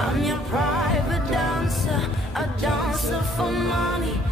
I'm your private dancer, a dancer for money.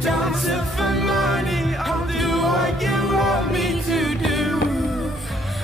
Dancer for money. I'll do what you want me to do.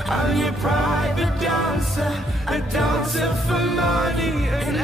I'm your private dancer, a dancer for money, and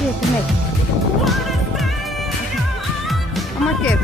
Shit, nee. Allemaal een keer.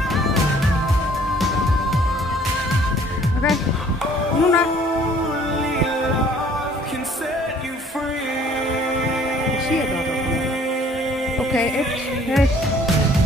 Oké. Free. Ik zie het. Oké, 1, 2.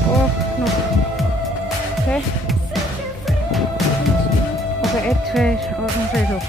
Oh, nog. Oké. Oké, 1, 2. Oh, nog steeds op.